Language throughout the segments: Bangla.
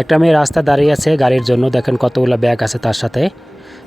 একটা মেয়ে রাস্তা দাঁড়িয়ে আছে গাড়ির জন্য, দেখেন কতগুলো ব্যাগ আছে তার সাথে।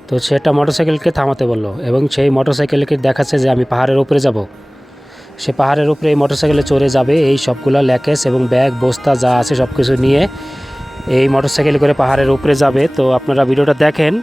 তো সেটা মোটরসাইকেলকে থামাতে বলল এবং সেই মোটরসাইকেলকে দেখাচ্ছে যে আমি পাহাড়ের উপরে যাব। সে পাহাড়ের উপরে এই মোটরসাইকেলে চড়ে যাবে, এই সবগুলো ল্যাকেজ এবং ব্যাগ বস্তা যা আছে সব কিছু নিয়ে এই মোটরসাইকেলে করে পাহাড়ের উপরে যাবে। তো আপনারা ভিডিওটা দেখেন,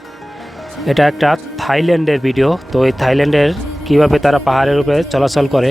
এটা একটা থাইল্যান্ডের ভিডিও তো এই থাইল্যান্ডের কীভাবে তারা পাহাড়ের উপরে চলাচল করে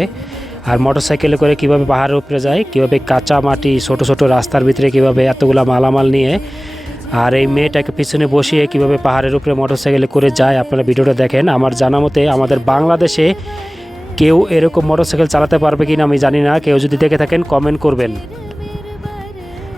আর মোটরসাইকেলে করে কীভাবে পাহাড়ের উপরে যায়, কীভাবে কাঁচা মাটি, ছোট ছোট রাস্তার ভিতরে কীভাবে এতগুলো মালামাল নিয়ে, আর এই মেয়েটাকে পিছনে বসিয়ে কীভাবে পাহাড়ের উপরে মোটরসাইকেলে করে যায়, আপনারা ভিডিওটা দেখেন। আমার জানা মতে আমাদের বাংলাদেশে কেউ এরকম মোটরসাইকেল চালাতে পারবে কি না আমি জানি না। কেউ যদি দেখে থাকেন কমেন্ট করবেন।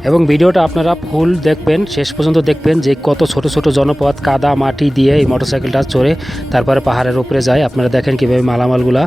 এবং ভিডিওটা আপনারা ফুল দেখবেন, শেষ পর্যন্ত দেখবেন যে কত ছোট ছোট জনপদ, কাদা, মাটি দিয়ে এই মোটরসাইকেলটা চড়ে তারপরে পাহাড়ের উপরে যায়। আপনারা দেখেন কীভাবে মালামালগুলা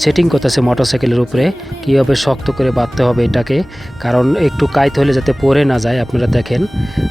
সেটিং করতেছে মোটরসাইকেলের উপরে, কীভাবে শক্ত করে বাঁধতে হবে এটাকে, কারণ একটু কাইত হলে যাতে পড়ে না যায়, আপনারা দেখেন।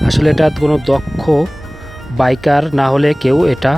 আসলে এটা কোনো দক্ষ বাইকার না হলে কেউ এটা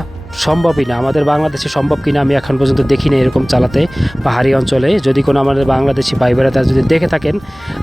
সম্ভবই না। আমাদের বাংলাদেশে সম্ভব কিনা আমি এখন পর্যন্ত দেখি না এরকম চালাতে পাহাড়ি অঞ্চলে। যদি কোনো আমাদের বাংলাদেশি ভাই তারা যদি দেখে থাকেন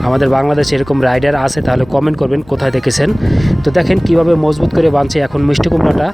আমাদের বাংলাদেশে এরকম রাইডার আছে তাহলে কমেন্ট করবেন কোথায় দেখেছেন। তো দেখেন কীভাবে মজবুত করে বাঁধছে এখন মিষ্টি কুমড়াটা।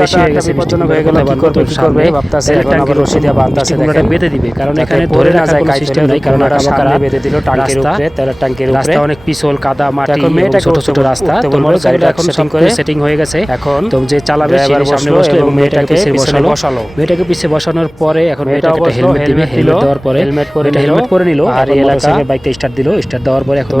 বেশি হয়ে গেছে একটা মিষ্টি বিপজ্জনক হয়ে গেলে করবে, কি সামনে করবে ভাবতাছে, তেলের এখন ট্যাঙ্কির আবার রশি দিয়ে বাঁধতাছে মিষ্টি কুমড়াটা কুমড়াটা বেঁধে দিবে কারণ এখানে ধরে না না যায়, যায় সিস্টেম নেই কারণ কুমড়াটা সামনে বেঁধে দিল টাঙ্কির উপরে, তেলের টাঙ্কির উপরে। রাস্তা অনেক পিছল কাদা মাটি এখন এবং মেয়েটাকে ছোট ছোট রাস্তা। তো বলবে, গাড়িটা এখন setting সব করে। করে সেটিং হয়ে গেছে। এখন তো যে চালাবে সে সামনে বসল বসল এবং মেয়েটাকে পিছনে বসালো। মেয়েটাকে বসানোর পরে এখন মেয়েটা মেয়েটাকে একটা হেলমেট দিবে হেলমেট দেওয়ার পরে হেলমেট পরে হেলমেট পরে নিল। আর এলাকা। বাইকটা স্টার্ট দিল। স্টার্ট দেওয়ার পরে এখন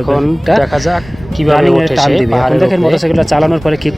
এখন দেখা যাক কীভাবে টান দিবে। এখন দেখেন। মোটরসাইকেলটা চালানোর পরে কি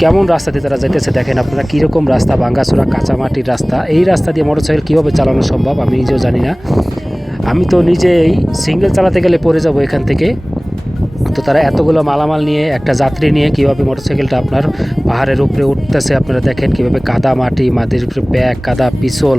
কেমন রাস্তা দিয়ে তারা যেতেছে দেখেন আপনারা কীরকম রাস্তা ভাঙ্গাচোরা কাঁচামাটির রাস্তা। এই রাস্তা দিয়ে মোটরসাইকেল কীভাবে চালানো সম্ভব আমি নিজেও জানি না। আমি তো নিজেই সিঙ্গেল চালাতে গেলে পড়ে যাব এখান থেকে। তো তারা এতগুলো মালামাল নিয়ে, একটা যাত্রী নিয়ে কীভাবে মোটরসাইকেলটা আপনার পাহাড়ের উপরে উঠতেছে, আপনারা দেখেন কীভাবে কাদা মাটি, মাটির উপরে ব্যাগ, কাদা পিছল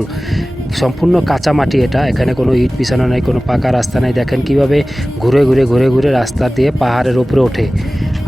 সম্পূর্ণ কাঁচা মাটি এটা। এখানে কোনো ইট পিছানো নেই, কোনো পাকা রাস্তা নেই। দেখেন কীভাবে ঘুরে ঘুরে ঘুরে ঘুরে রাস্তা দিয়ে পাহাড়ের উপরে ওঠে।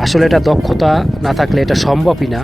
আসলে এটা দক্ষতা না থাকলে এটা সম্ভবই না।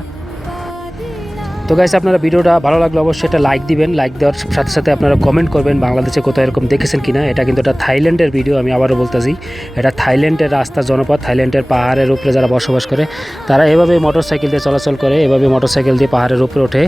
তো গাইস আপনারা ভিডিওটা ভালো লাগলে অবশ্যই এটা লাইক দিবেন। লাইক দেওয়ার সাথে সাথে আপনারা কমেন্ট করবেন বাংলাদেশে কোথাও এরকম দেখেছেন কিনা। এটা কিন্তু এটা থাইল্যান্ডের ভিডিও আমি আবারও বলতেছি। এটা থাইল্যান্ডের রাস্তা জনপদ থাইল্যান্ডের পাহাড়ের উপরে যারা বসবাস করে, তারা এভাবে মোটরসাইকেল দিয়ে চলাচল করে, এভাবে মোটরসাইকেল দিয়ে পাহাড়ের উপরে ওঠে।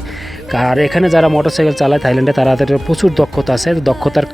আর এখানে যারা মোটরসাইকেল চালায় থাইল্যান্ডে, তারা তাদের প্রচুর দক্ষতা আছে। দক্ষতার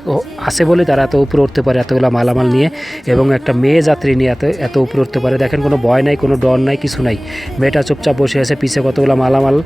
আছে বলে তারা এত উপরে উঠতে পারে এতগুলো মালামাল নিয়ে, এবং একটা মেয়ে যাত্রী নিয়ে এত এত উপরে উঠতে পারে। দেখেন কোনো ভয় নাই, কোনো ডর নাই, কিছু নাই। মেয়েটা চুপচাপ বসে আছে, পিছে কতগুলো মালামাল,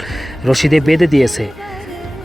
রশি দিয়ে বেঁধে দিয়েছে।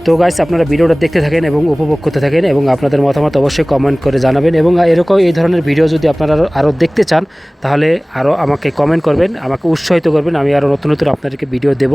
তো গাইস আপনারা ভিডিওটা দেখতে থাকেন এবং উপভোগ করতে থাকেন এবং আপনাদের মতামত অবশ্যই কমেন্ট করে জানাবেন এবং এরকম এই ধরনের ভিডিও যদি আপনারা আরও- দেখতে চান তাহলে আরও আমাকে কমেন্ট করবেন আমাকে উৎসাহিত করবেন আমি আরও নতুন নতুন আপনাদেরকে ভিডিও দেব।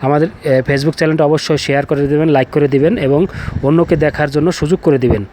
আমাদের ফেসবুক চ্যানেলটা অবশ্যই শেয়ার করে দেবেন লাইক করে দিবেন এবং অন্যকে দেখার জন্য সুযোগ করে দিবেন।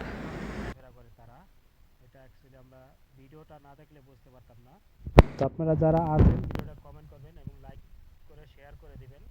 তো আপনারা যারা আসবেন ভিডিওটা কমেন্ট করবেন এবং লাইক করে শেয়ার করে দিবেন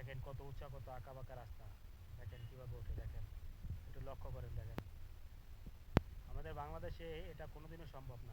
দেখেন কত উঁচা, কত আঁকা বাঁকা রাস্তা। দেখেন কীভাবে ওঠে, দেখেন। একটু লক্ষ্য করেন, দেখেন। আমাদের বাংলাদেশে এটা কোনোদিনও সম্ভব না।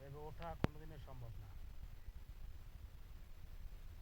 এভাবে ওঠা কোনোদিনও সম্ভব না।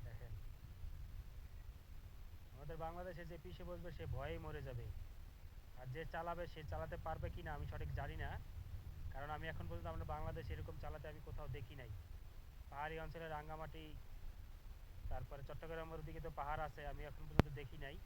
দেখেন। আমাদের বাংলাদেশে যে পিছিয়ে বসবে, সে ভয়েই মরে যাবে। আর যে চালাবে, সে চালাতে পারবে কি না আমি সঠিক জানি না। কারণ আমি এখন পর্যন্ত আমরা বাংলাদেশে এরকম চালাতে আমি কোথাও দেখি নাই। পাহাড়ি অঞ্চলে রাঙ্গামাটি তারপরে চট্টগ্রামের ওদিকে তো পাহাড় আছে, আমি এখন পর্যন্ত দেখি নাই।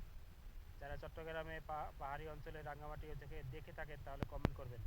যারা চট্টগ্রামে পাহাড়ি অঞ্চলে রাঙ্গামাটি থেকে দেখে থাকেন তাহলে কমেন্ট করবেন।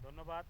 ধন্যবাদ।